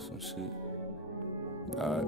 some shit. Alright.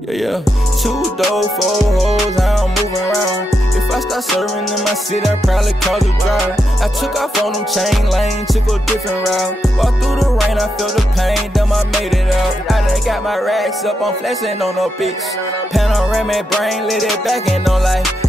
Yeah, yeah. Two dope, four hoes, how I'm moving around. If I start serving in my city, I probably cause a drought. I took off on them chain lane, took a different route. Walked through the rain, I felt the pain, damn, I made it out. I done got my racks up, I'm flexing on no bitch. Panoramic brain, lit it back and like, whew.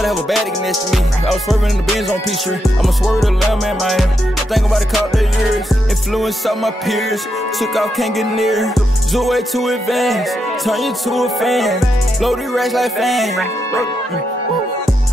Gotta have a bad next to me. I was swerving in the Benz on Peachtree. I'ma swerve the lamb in my I think about a couple of years. Influence of my peers. Took off, can't get near. Zook way too advanced. Turn you to a fan. Blow the racks like fan.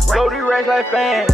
Blow the racks like fan.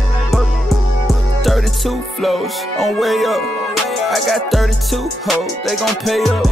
32 flows on way up. I got 32 hoes, they gon' pay up.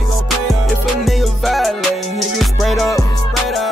If a nigga violate, he get sprayed up.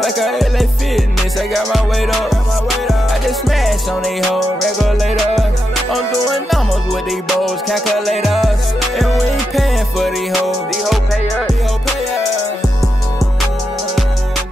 Like a LA Fitness, I got my weight up to smash on they whole regulators. I'm doing numbers with these bows calculators. And we ain't paying for these hoes. These hoes pay us. These hoes pay us.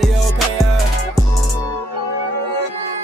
These hoes pay us.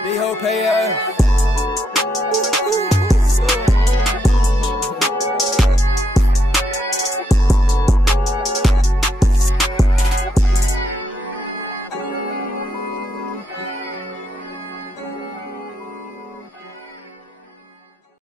These hoes pay us.